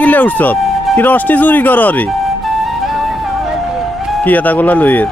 কিলে উঠছত কি রসটি চুরি কর রে? কি এটা গোলা লইয়ের?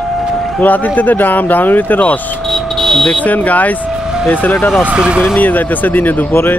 তো রাতিতে ডাম, ডামের রস। দেখছেন গাইস এই ছেলেটা রস চুরি করে নিয়ে যাইতেছে দিনে দুপুরে।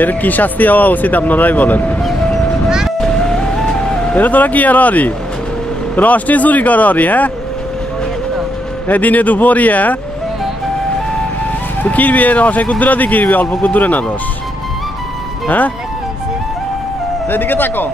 এর কি শাস্তি হওয়া উচিত আপনারাই বলেন। এটা তোরা কি আর রি রসটি চুরি কর রি হ্যাঁ? এই দিনে দুপুরই হ্যাঁ? এই রস এই কুদ্দুরা দিয়ে কিনবি, অল্প কুদ্দুরে না রস। হ্যাঁ? এদিকে তাকো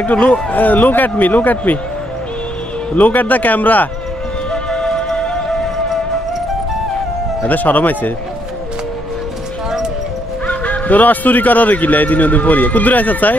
একটু look me look at me look at the camera এটা সরম আছে তো রস চুরি করার কিলা এই দুপুরি কুদ্দুরে আছে, চাই?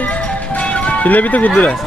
জিলেবি তো কুদ্দুরে আছে।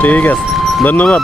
ঠিক আছে, ধন্যবাদ।